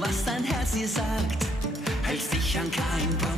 was dein Herz dir sagt, hältst dich an kein Protokoll.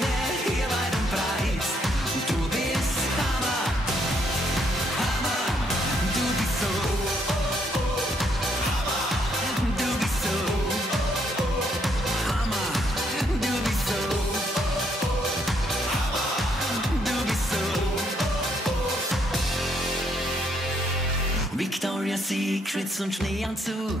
Victoria's Secrets und Schneeanzug.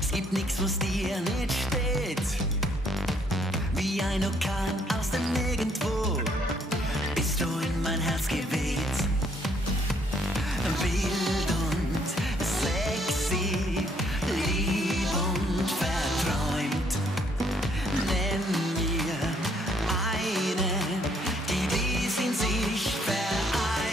Es gibt nichts, was dir nicht steht. Wie ein Orkan aus dem Nirgendwo bist du in mein Herz geweht.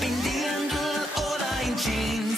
冰滴 under all the engine